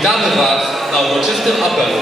Witamy Was na uroczystym apelu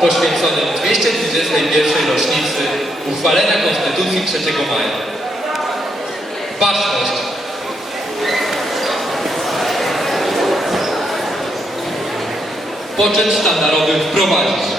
poświęconym 221. rocznicy uchwalenia Konstytucji 3 maja. Baczność! Poczet sztandarowy wprowadzić.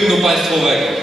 Hymnu państwowego.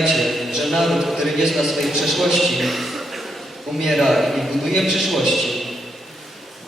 Pamiętajcie, że naród, który nie zna swojej przeszłości, umiera i nie buduje przyszłości.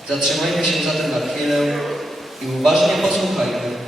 Zatrzymajmy się zatem na chwilę i uważnie posłuchajmy.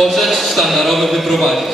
Poczet sztandarowy wyprowadzić.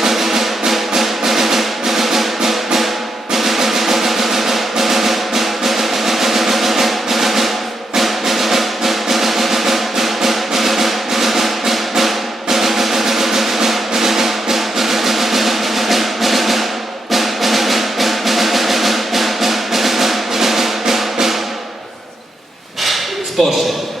Spocznij.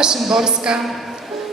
Wisława Szymborska,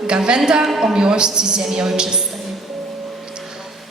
gawenda o miłości ziemi ojczystej.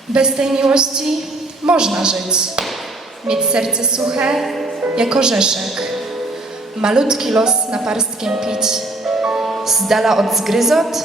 Bez tej miłości można żyć, mieć serce suche jak orzeszek, malutki los naparstkiem pić, z dala od zgryzot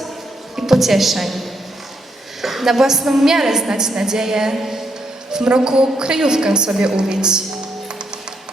i pocieszeń. Na własną miarę znać nadzieję, w mroku kryjówkę sobie uwić,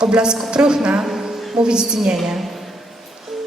o blasku próchna mówić dnienie.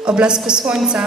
O blasku słońca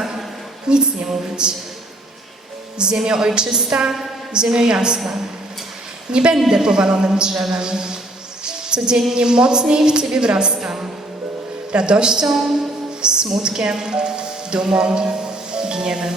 nic nie mówić. Ziemio ojczysta, ziemio jasna. Nie będę powalonym drzewem. Codziennie mocniej w Ciebie wrastam. Radością, smutkiem, dumą, gniewem.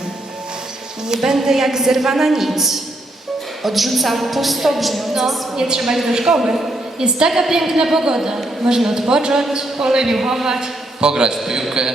Nie będę jak zerwana nić. Odrzucam pusto brzmiące No, nie trzeba iść do szkoły. Jest taka piękna pogoda. Można odpocząć, poleniuchować. pograć w piłkę.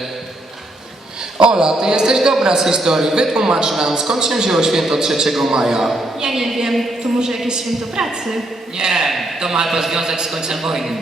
Ola, ty jesteś dobra z historii. Wytłumacz nam, skąd się wzięło święto 3 maja? Ja nie wiem, to może jakieś święto pracy? Nie, to ma chyba związek z końcem wojny.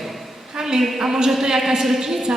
Kamil, a może to jakaś rocznica?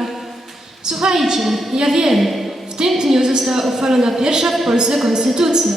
Słuchajcie, ja wiem. W tym dniu została uchwalona pierwsza w Polsce konstytucja.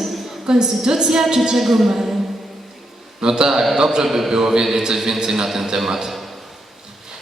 Konstytucja 3 maja. No tak, dobrze by było wiedzieć coś więcej na ten temat.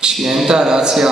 Święta racja.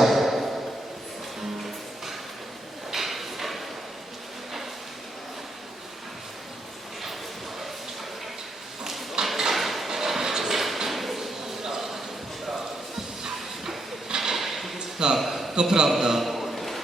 To prawda,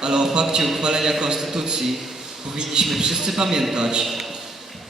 ale o fakcie uchwalenia konstytucji powinniśmy wszyscy pamiętać.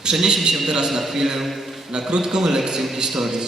Przenieśmy się teraz na chwilę na krótką lekcję historii.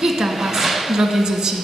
Witam Was, drogie dzieci.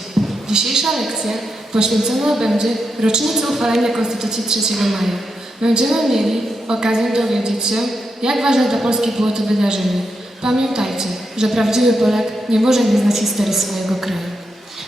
Dzisiejsza lekcja poświęcona będzie rocznicy uchwalenia Konstytucji 3 maja. Będziemy mieli okazję dowiedzieć się, jak ważne dla Polski było to wydarzenie. Pamiętajcie, że prawdziwy Polak nie może nie znać historii swojego kraju.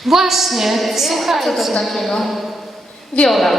Właśnie, słuchajcie. Co to takiego? Wiola.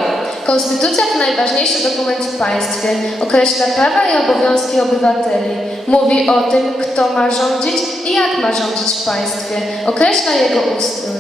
Konstytucja to najważniejszy dokument w państwie. Określa prawa i obowiązki obywateli. Mówi o tym, kto ma rządzić i jak ma rządzić w państwie. Określa jego ustrój.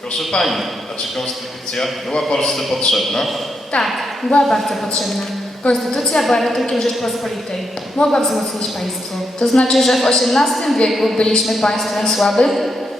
Proszę Pani, a czy konstytucja była Polsce potrzebna? Tak, była bardzo potrzebna. Konstytucja była ratunkiem Rzeczpospolitej. Mogła wzmocnić państwo. To znaczy, że w XVIII wieku byliśmy państwem słabym?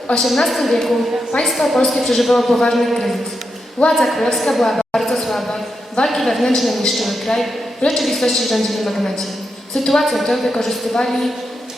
W XVIII wieku państwo polskie przeżywało poważny kryzys. Władza królewska była bardzo słaba, walki wewnętrzne niszczyły kraj, w rzeczywistości rządzili magnaci. Sytuację tę wykorzystywali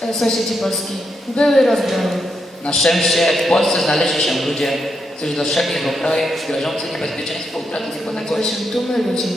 e, sąsiedzi Polski. Były rozbiory. Na szczęście w Polsce znaleźli się ludzie, którzy dostrzegli w kraju grożące niebezpieczeństwo utraty niepodległości. się tłumy ludzi.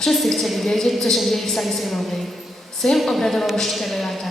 Wszyscy chcieli wiedzieć, co się dzieje w sali sejmowej. Sejm obradował już 4 lata.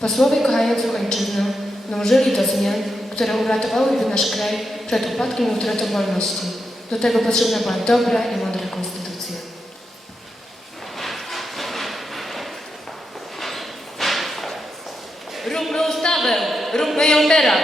Posłowie kochający ojczyznę dążyli do zmian, które uratowałyby nasz kraj przed upadkiem i utratą wolności. Do tego potrzebna była dobra i mądra konstytucja. Róbmy ustawę, róbmy ją teraz.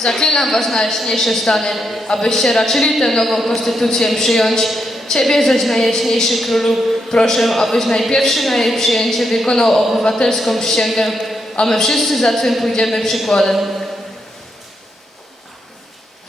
Zaklinam was najjaśniejsze stany, abyście raczyli tę nową konstytucję przyjąć. Ciebie zaś najjaśniejszy królu, proszę, abyś najpierwszy na jej przyjęcie wykonał obywatelską przysięgę, a my wszyscy za tym pójdziemy przykładem.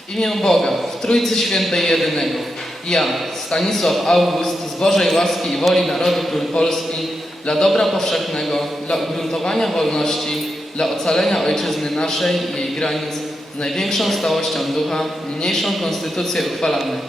W imię Boga, w Trójcy Świętej Jedynego. Ja, Stanisław August, z Bożej łaski i woli narodu król Polski, dla dobra powszechnego, dla ugruntowania wolności, dla ocalenia ojczyzny naszej i jej granic, z największą stałością ducha, niniejszą konstytucję uchwalamy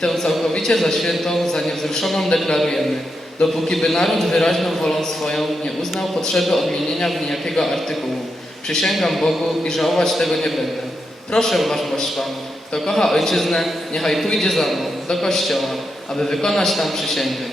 tę całkowicie za świętą, za niewzruszoną deklarujemy, dopóki by naród wyraźną wolą swoją nie uznał potrzeby odmienienia w niejakiego artykułu. Przysięgam Bogu i żałować tego nie będę. Proszę waszmość panów, kto kocha ojczyznę, niechaj pójdzie za mną do kościoła, aby wykonać tam przysięgę.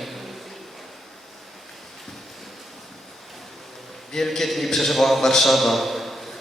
Wielkie dni przeżywała Warszawa.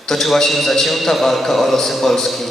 Toczyła się zacięta walka o losy Polski.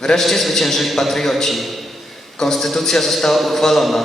Wreszcie zwyciężyli patrioci. Konstytucja została uchwalona.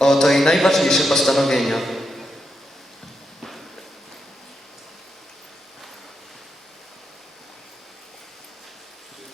Oto jej najważniejsze postanowienia.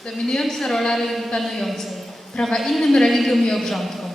Dominująca rola religii panującej. Prawa innym religiom i obrządkom.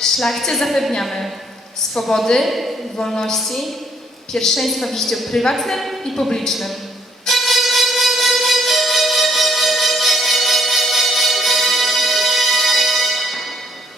Szlachcie zapewniamy swobody, wolności, pierwszeństwa w życiu prywatnym i publicznym.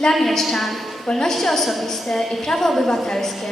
Dla mieszczan wolności osobiste i prawa obywatelskie.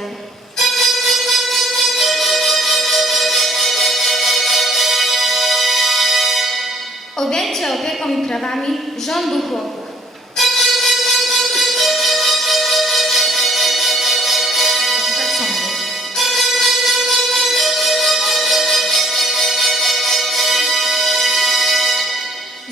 Objęcie opieką i prawami rządu chłopów. Tak.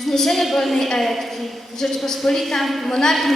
Zniesienie wolnej elekcji. Rzeczpospolita monarchię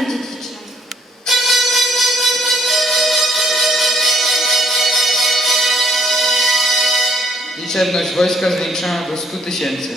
Liczebność wojska zwiększona do 100 tysięcy.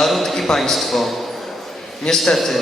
Naród i państwo. Niestety,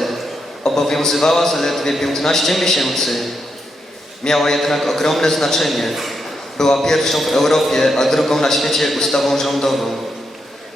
obowiązywała zaledwie 15 miesięcy. Miała jednak ogromne znaczenie. była pierwszą w Europie, a drugą na świecie ustawą rządową.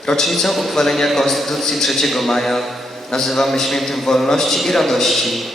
Rocznicę uchwalenia Konstytucji 3 maja nazywamy świętem wolności i radości.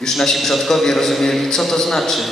Już nasi przodkowie rozumieli, co to znaczy.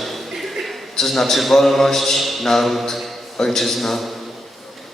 Co znaczy wolność, naród, ojczyzna.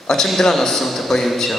A czym dla nas są te pojęcia?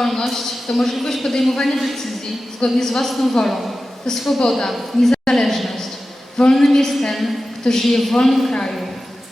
Wolność to możliwość podejmowania decyzji zgodnie z własną wolą. To swoboda, niezależność. Wolnym jest ten, kto żyje w wolnym kraju.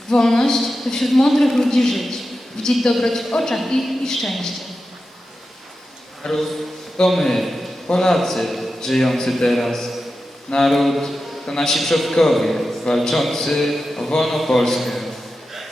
Wolność to wśród mądrych ludzi żyć, widzieć dobroć w oczach ich i szczęście. Naród to my, Polacy, żyjący teraz. Naród to nasi przodkowie, walczący o wolną Polskę.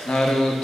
Naród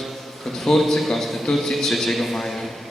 to twórcy Konstytucji 3 maja.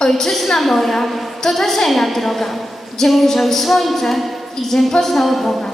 Ojczyzna moja to ta ziemia droga, gdzie ujrzał słońce i gdzie poznał Boga.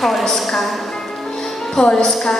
Polska. Polska.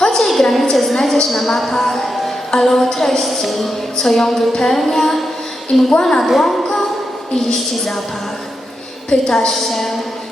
Choć jej granice znajdziesz na mapach, ale o treści, co ją wypełnia, i mgła nad łąką, i liści zapach. Pytasz się,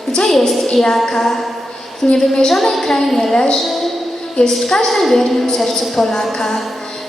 gdzie jest i jaka? W niewymierzonej krainie leży, jest w każdym wiernym sercu Polaka,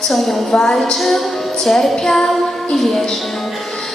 co nią walczył, cierpiał i wierzył.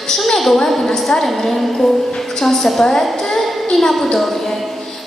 W szumie gołębi na starym rynku, w książce poety i na budowie,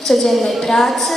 w codziennej pracy,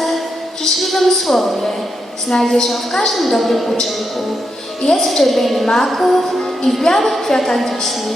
w życzliwym słowie, znajdzie się w każdym dobrym uczynku. Jest w czerwieni maków i w białych kwiatach wiśni,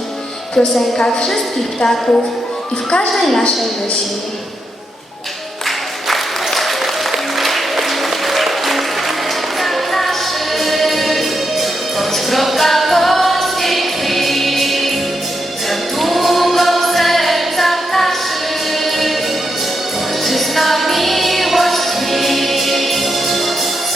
w piosenkach wszystkich ptaków i w każdej naszej myśli.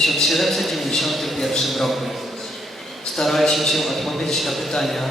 1791 roku. Staraliśmy się odpowiedzieć na pytania,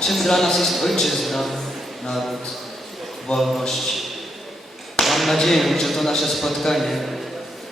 czym dla nas jest ojczyzna, naród, wolność. Mam nadzieję, że to nasze spotkanie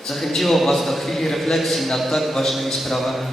zachęciło Was do chwili refleksji nad tak ważnymi sprawami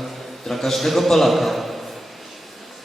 dla każdego Polaka.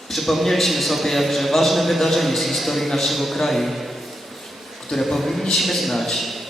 Przypomnieliśmy sobie jakże ważne wydarzenie z historii naszego kraju, które powinniśmy znać.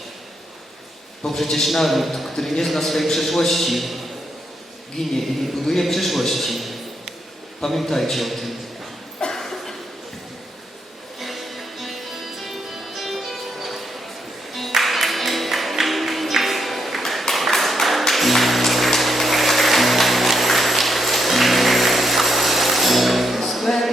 Bo przecież naród, który nie zna swojej przeszłości, ginie i nie buduje przyszłości. Pamiętajcie o tym.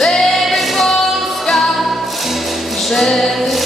Żeby Polska, żeby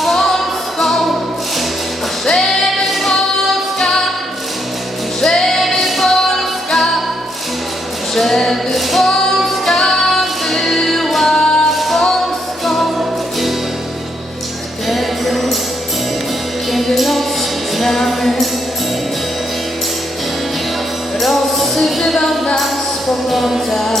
nas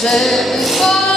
żeby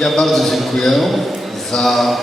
Ja bardzo dziękuję za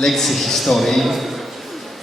lekcję historii.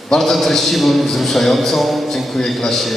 Bardzo treściwą i wzruszającą. Dziękuję klasie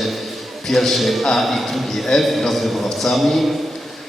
pierwszej A i drugiej F wraz z wychowawcami,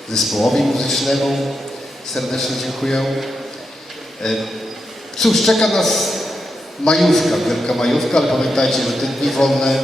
zespołowi muzycznemu. Serdecznie dziękuję. E, Cóż, czeka nas majówka, wielka majówka, ale pamiętajcie, że te dni wolne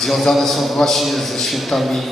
związane są właśnie ze świętami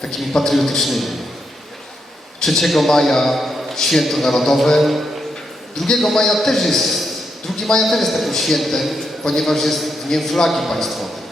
takimi patriotycznymi. 3 maja święto narodowe. 2 maja też jest, 2 maja też jest takim świętem, ponieważ jest dniem flagi państwowej.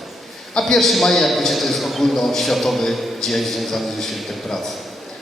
A 1 maja, jak wiecie, to jest ogólnoświatowy dzień związany ze świętem pracy.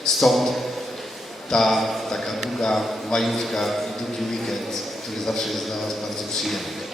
Stąd ta taka długa majówka i długi weekend, który zawsze jest dla nas bardzo przyjemny.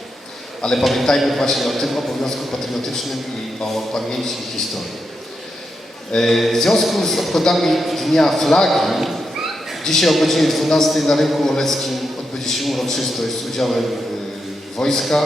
Ale pamiętajmy właśnie o tym obowiązku patriotycznym i o pamięci historii. E, W związku z obchodami Dnia Flagi, dzisiaj o godzinie 12 na rynku oleckim odbędzie się uroczystość z udziałem e, wojska,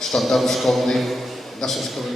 sztandarów szkolnych, nasze szkoły